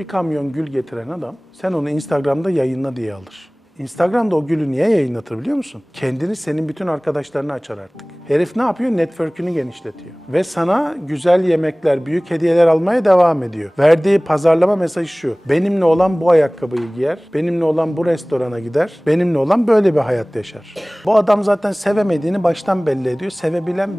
Bir kamyon gül getiren adam sen onu Instagram'da yayınla diye alır. Instagram'da o gülü niye yayınlatır biliyor musun? Kendini senin bütün arkadaşlarına açar artık. Herif ne yapıyor? Network'ünü genişletiyor. Ve sana güzel yemekler, büyük hediyeler almaya devam ediyor. Verdiği pazarlama mesajı şu. Benimle olan bu ayakkabıyı giyer, benimle olan bu restorana gider, benimle olan böyle bir hayat yaşar. Bu adam zaten sevemediğini baştan belli ediyor. Sevebilen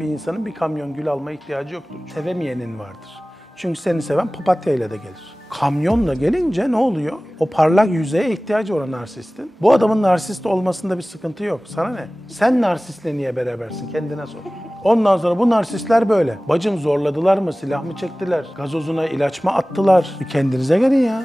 bir insanın bir kamyon gül alma ihtiyacı yoktur. Sevemeyenin vardır. Çünkü seni seven papatyayla da gelir. Kamyonla gelince ne oluyor? O parlak yüzeye ihtiyacı olan narsistin. Bu adamın narsist olmasında bir sıkıntı yok. Sana ne? Sen narsistle niye berabersin? Kendine sor. Ondan sonra bu narsistler böyle. Bacım zorladılar mı? Silah mı çektiler? Gazozuna ilaç mı attılar? Bir kendinize gelin ya.